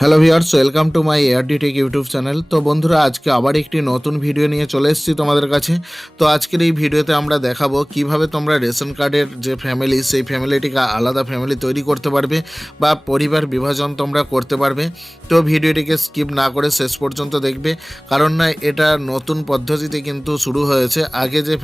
Hello viewers welcome to my Airdi tech YouTube channel তো বন্ধুরা, আজকে আবার একটি নতুন ভিডিও নিয়ে চলে এসেছি তোমাদের কাছে। তো আজকের এই ভিডিওতে আমরা দেখাবো কীভাবে তোমরা রেশন কার্ডের যে ফ্যামিলি সেই ফ্যামিলিটিকে আলাদা ফ্যামিলি তৈরি করতে পারবে বা পরিবার বিভাজন তোমরা করতে পারবে। তো ভিডিওটিকে স্কিপ না করে শেষ পর্যন্ত দেখবে, কারণ না এটা নতুন পদ্ধতিতে কিন্তু শুরু হয়েছে। আগে যে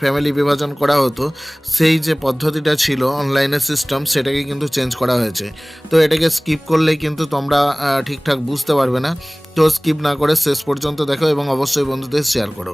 ফ্যামিলি বিভাজন করা হতো, সেই যে পদ্ধতিটা ছিল অনলাইনের সিস্টেম সেটাকে কিন্তু চেঞ্জ করা হয়েছে। তো এটাকে স্কিপ করলেই কিন্তু তোমরা ঠিকঠাক বুঝতে পারবে না, তো স্কিপ না করে শেষ পর্যন্ত দেখো এবং অবশ্যই বন্ধুদের শেয়ার করো।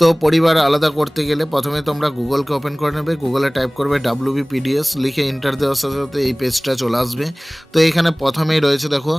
তো পরিবার আলাদা করতে গেলে প্রথমে তোমরা গুগলকে ওপেন করে নেবে, গুগলে টাইপ করবে ডাব্লু পিডিএস লিখে ইন্টার দেওয়ার সাথে সাথে এই পেজটা চলে আসবে। তো এখানে প্রথমেই রয়েছে দেখো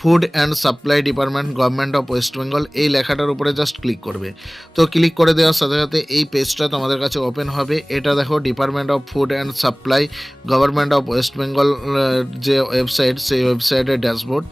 food and supply department government of West Bengal এই লেখাটার উপরে জাস্ট ক্লিক করবে। তো ক্লিক করে দেওয়ার সাথে সাথে এই পেজটা তোমাদের কাছে ওপেন হবে। এটা দেখো department of food and supply government of West Bengal যে ওয়েবসাইট সেই ওয়েবসাইটের ড্যাশবোর্ড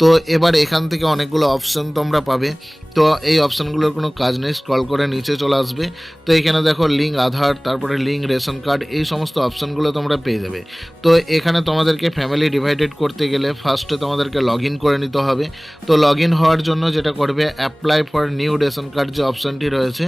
তো এবার এখান থেকে অনেকগুলো অপশন তোমরা পাবে। তো এই অপশানগুলোর কোনো কাজ নেই স্ক্রল করে নিচে চলে আসবে। তো এখানে দেখো লিঙ্ক আধার, তারপরে লিঙ্ক রেশন কার্ড এই সমস্ত অপশানগুলো তোমরা পেয়ে যাবে। তো এখানে তোমাদেরকে ফ্যামিলি ডিভাইডেড করতে গেলে ফার্স্টে তোমাদেরকে লগ করে নিতে হবে। তো লগ হওয়ার জন্য যেটা করবে apply for new ration card যে অপশানটি রয়েছে,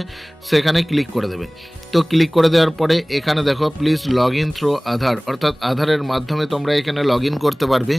সেখানে ক্লিক করে দেবে। তো ক্লিক করে দেওয়ার পরে এখানে দেখো please log in through Aadhaar, অর্থাৎ আধারের মাধ্যমে তোমরা এখানে লগ করতে পারবে।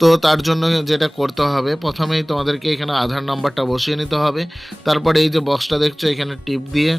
তো তার জন্য যেটা করতে হবে, প্রথমেই তোমাদেরকে এখানে আধার নাম্বারটা বসিয়ে নিতে হবে। তারপরে এই যে বক্সটা দেখছ, এখানে টিপ দিয়ে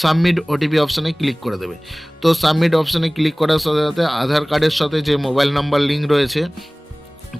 সাবমিট ওটিপি অপশানে ক্লিক করে দেবে। তো সাবমিট অপশানে ক্লিক করার সাথে সাথে আধার কার্ডের সাথে যে মোবাইল নাম্বার লিঙ্ক রয়েছে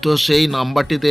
তো সেই নাম্বারটিতে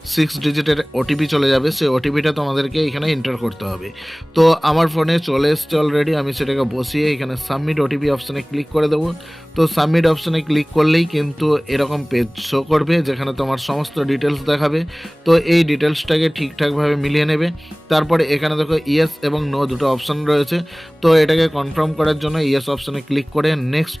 সিক্স ডিজিটের ওটিপি চলে যাবে, সেই ওটিপিটা তোমাদেরকে এখানে এন্টার করতে হবে। তো আমার ফোনে চলে এসছে অলরেডি আমি সেটাকে বসিয়ে এখানে সাবমিট ওটিপি অপশানে ক্লিক করে দেবো। তো সাবমিট অপশানে ক্লিক করলেই কিন্তু এরকম পেজ শো করবে, যেখানে তোমার সমস্ত ডিটেলস দেখাবে। তো এই ডিটেলসটাকে ঠিকঠাকভাবে মিলিয়ে নেবে। তারপরে এখানে দেখো ইয়েস এবং নো দুটো অপশান রয়েছে। তো এটাকে কনফার্ম করার জন্য ইয়েস অপশানে ক্লিক করে নেক্সট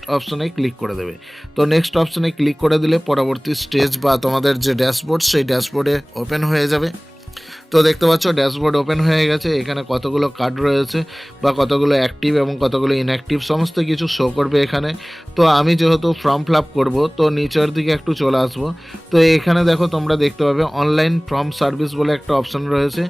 অপশানে ক্লিক করে দেবে। তো নেক্সট অপশানে ক্লিক করে দিলে পরবর্তী স্টেজ বা তোমাদের যে ড্যাশবোর্ড, সেই ড্যাশবোর্ডে ওপেন হয়ে যাবে। তো দেখতে পাচ্ছ, ড্যাশবোর্ড ওপেন হয়ে গেছে। এখানে কতগুলো কার্ড রয়েছে বা কতগুলো অ্যাক্টিভ এবং কতগুলো ইনঅ্যাক্টিভ, সমস্ত কিছু শো করবে এখানে। তো আমি যেহেতু ফর্ম ফিল আপ করব, তো নিচের দিকে একটু চলে আসব। তো এখানে দেখো, তোমরা দেখতে পাবে অনলাইন ফর্ম সার্ভিস বলে একটা অপশন রয়েছে।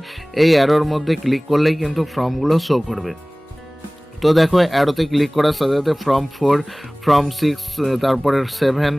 এই অ্যারোর মধ্যে ক্লিক করলেই কিন্তু ফর্মগুলো শো করবে। তো দেখো, অ্যারোতে ক্লিক করার সাথে সাথে ফর্ম ফোর, ফর্ম সিক্স, তারপরে seven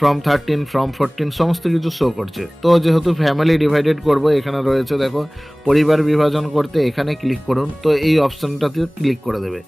form thirteen form fourteen সমস্ত কিছু শো করছে। তো যেহেতু ফ্যামিলি ডিভাইডেড করব, এখানে রয়েছে, দেখো, পরিবার বিভাজন করতে এখানে ক্লিক করুন। তো এই অপশানটাতে ক্লিক করে দেবে।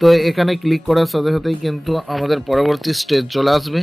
তো এখানে ক্লিক করার সাথে সাথেই কিন্তু আমাদের পরবর্তী স্টেজ চলে আসবে,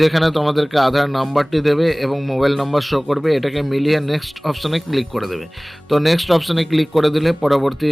যেখানে তোমাদেরকে আধার নাম্বারটি দেবে এবং মোবাইল নাম্বার শো করবে। এটাকে মিলিয়ে নেক্সট অপশানে ক্লিক করে দেবে। তো নেক্সট অপশানে ক্লিক করে দিলে পরবর্তী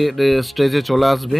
স্টেজে চলে আসবে।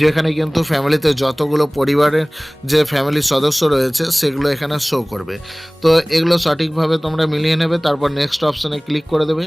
যেখানে কিন্তু ফ্যামিলিতে যতগুলো পরিবারের যে ফ্যামিলির সদস্য রয়েছে, সেগুলো এখানে শো করবে। তো এগুলো সঠিকভাবে তোমরা মিলিয়ে নেবে, তারপর নেক্সট অপশানে ক্লিক করে দেবে।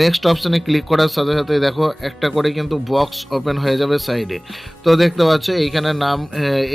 নেক্সট অপশানে ক্লিক করার সাথে সাথে দেখো, একটা করে কিন্তু বক্স ওপেন হয়ে যাবে সাইডে তো দেখতে পাচ্ছ, এইখানে নাম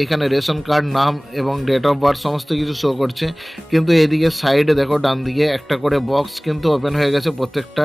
এখানে রেশন কার্ড নাম এবং ডেট অফ বার্থ সমস্ত কিছু শো করছে। কিন্তু এদিকে সাইডে দেখো ডান দিকে একটা করে বক্স কিন্তু ওপেন হয়ে গেছে প্রত্যেকটা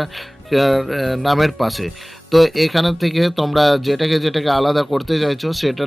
নামের পাশে। তো এখানে থেকে তোমরা যেটাকে যেটাকে আলাদা করতে চাইছো, সেটা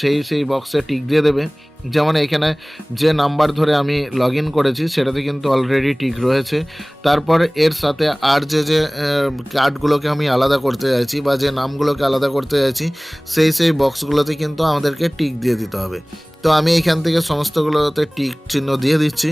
সেই সেই বক্সে টিক দিয়ে দেবে। যেমন এখানে যে নাম্বার ধরে আমি লগ করেছি, সেটাতে কিন্তু অলরেডি টিক রয়েছে। তারপর এর সাথে আর যে যে কার্ডগুলোকে আমি আলাদা করতে চাইছি বা যে নামগুলোকে আলাদা করতে চাইছি, সেই সেই বক্সগুলোতে কিন্তু আমাদেরকে টিক দিয়ে দিতে হবে। তো আমি এখান থেকে সমস্তগুলোতে টিক চিহ্ন দিয়ে দিচ্ছি।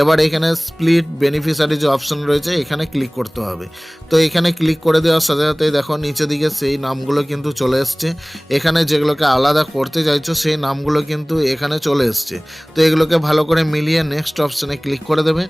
এবার এখানে স্প্লিট বেনিফিশিয়ারি যে অপশন রয়েছে, এখানে ক্লিক করতে হবে। তো এখানে ক্লিক করে দেওয়ার সাথে সাথে দেখো নিচে দিকে সেই নামগুলো কিন্তু চলে এসছে। এখানে যেগুলোকে আলাদা করতে চাইছো, সেই নামগুলো কিন্তু এখানে চলে এসছে। তো এগুলোকে ভালো করে মিলিয়ে নেক্সট অপশানে ক্লিক করে দেবে।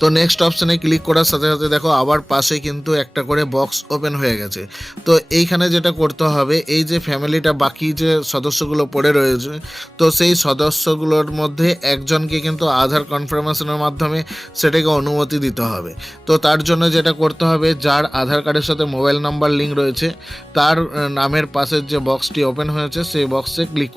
তো নেক্সট অপশানে ক্লিক করার সাথে সাথে দেখো আবার পাশে কিন্তু একটা করে বক্স ওপেন হয়ে গেছে। তো এইখানে যেটা করতে হবে, এই যে ফ্যামিলিটা বাকি যে সদস্যগুলো পড়ে রয়েছে, তো সেই সদস্যগুলোর মধ্যে একজনকে কিন্তু আধার কনফার্মেশনের মাধ্যমে সেটাকে অনুমতি দিতে হবে। তো তার জন্য যেটা করতে হবে, যার আধার কার্ডের সাথে মোবাইল নাম্বার লিঙ্ক রয়েছে, তার নামের পাশের যে বক্সটি ওপেন হয়েছে, সেই বক্সে ক্লিক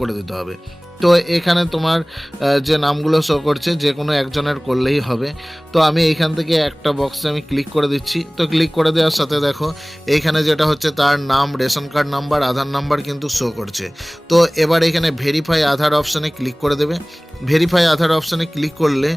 করে দিতে হবে। তো এখানে তোমার যে নামগুলো শো করছে, যে কোনো একজনের করলেই হবে। তো আমি এইখান থেকে একটা বক্সে আমি ক্লিক করে দিচ্ছি। তো ক্লিক করে দেওয়ার সাথে দেখো এইখানে যেটা হচ্ছে তার নাম, ration card number Aadhaar number কিন্তু শো করছে। তো এবার এখানে ভেরিফাই আধার অপশানে ক্লিক করে দেবে। ভেরিফাই আধার অপশানে ক্লিক করলে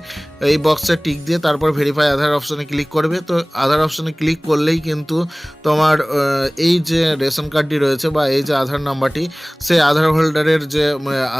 এই বক্সে টিক দিয়ে তারপর ভেরিফাই আধার অপশানে ক্লিক করবে। তো আধার অপশানে ক্লিক করলেই কিন্তু তোমার এই যে রেশন কার্ডটি রয়েছে বা এই যে আধার নাম্বারটি সেই আধার হোল্ডারের যে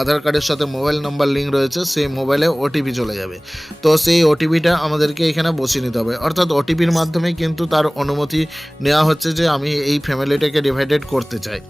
আধার কার্ডের সাথে মোবাইল নাম্বার লিঙ্ক রয়েছে, সেই মোবাইলে ওটিপি চলে যাবে। তো সেই ওটিপিটা আমাদেরকে এখানে বসিয়ে নিতে হবে। অর্থাৎ ওটিপির মাধ্যমে কিন্তু তার অনুমতি নেওয়া হচ্ছে যে, আমি এই ফ্যামিলিটাকে ডিভাইডেড করতে চাই।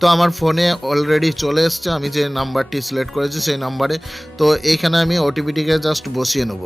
তো আমার ফোনে অলরেডি চলে এসছে, আমি যে নাম্বারটি সিলেক্ট করেছি সেই নাম্বারে তো এইখানে আমি ওটিপিটিকে জাস্ট বসিয়ে নেব।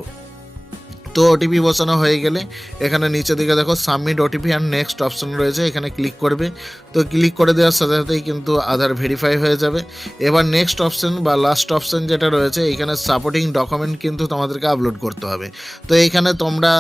তো ওটিপি বসানো হয়ে গেলে এখানে নিচে দিকে দেখো submit OTP and next option রয়েছে, এখানে ক্লিক করবে। তো ক্লিক করে দেওয়ার সাথে সাথেই কিন্তু আধার ভেরিফাই হয়ে যাবে। এবার নেক্সট অপশন বা লাস্ট অপশন যেটা রয়েছে, এখানে সাপোর্টিং ডকুমেন্ট কিন্তু তোমাদেরকে আপলোড করতে হবে। তো এইখানে তোমরা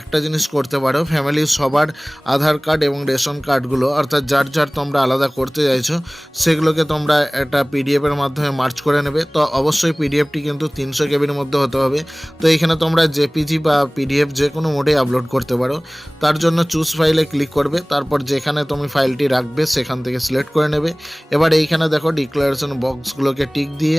একটা জিনিস করতে পারো ফ্যামিলির সবার আধার কার্ড এবং রেশন কার্ডগুলো অর্থাৎ যার যার তোমরা আলাদা করতে চাইছো, সেগুলোকে তোমরা একটা পিডিএফের মাধ্যমে মার্চ করে নেবে। তো অবশ্যই পিডিএফটি কিন্তু তিনশো কেবির মধ্যে হতে হবে। তো এখানে তোমরা জেপিজি বা পিডিএফ যে কোনো মোডে আপলোড করতে পারো। তার জন্য চুজ ফাইলে ক্লিক করবে। তারপর যেখানে তুমি ফাইলটি রাখবে, সেখান থেকে সিলেক্ট করে নেবে। এবার এইখানে দেখো ডিক্লারেশন বক্সগুলোকে টিক দিয়ে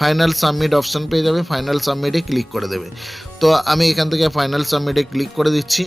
ফাইনাল সাবমিট অপশন পেয়ে যাবে। ফাইনাল সাবমিটে ক্লিক করে দেবে। তো আমি এখান থেকে ফাইনাল সাবমিটে ক্লিক করে দিচ্ছি।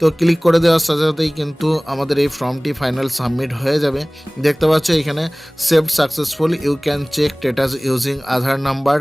তো ক্লিক করে দেওয়ার সাথে সাথেই কিন্তু আমাদের এই ফর্মটি ফাইনাল সাবমিট হয়ে যাবে। দেখতে পাচ্ছ এখানে save successful you can check status using Aadhaar number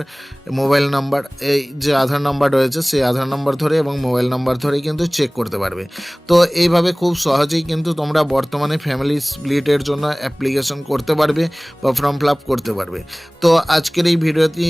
mobile number এই যে আধার নাম্বার রয়েছে, সেই আধার নাম্বার ধরে এবং মোবাইল নাম্বার ধরে কিন্তু চেক করতে পারবে। তো এইভাবে খুব সহজেই কিন্তু তোমরা বর্তমানে ফ্যামিলি স্প্লিটের জন্য অ্যাপ্লিকেশন করতে পারবে বা ফর্ম ফিল করতে পারবে। তো আজকের এই ভিডিওটি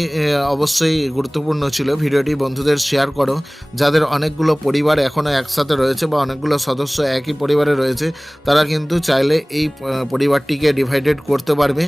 অবশ্যই গুরুত্বপূর্ণ ছিল। ভিডিওটি বন্ধুদের শেয়ার করো। যাদের অনেকগুলো পরিবার এখনও একসাথে রয়েছে বা অনেকগুলো সদস্য একই পরিবারে রয়েছে, তারা কিন্তু চাইলে এই পরিবারটিকে ডিভাইডেড করতে পারবে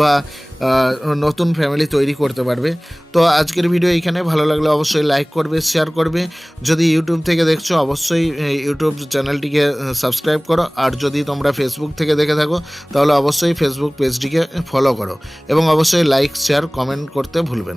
বা নতুন ফ্যামিলি তৈরি করতে পারবে। তো আজকের ভিডিও এইখানে ভালো লাগলে অবশ্যই লাইক করবে শেয়ার করবে যদি ইউটিউব থেকে দেখছ, অবশ্যই ইউটিউব চ্যানেলটিকে সাবস্ক্রাইব করো আর যদি তোমরা ফেসবুক থেকে দেখে থাকো, তাহলে অবশ্যই ফেসবুক পেজটিকে ফলো করো এবং অবশ্যই লাইক শেয়ার কমেন্ট করতে ভুলবেন।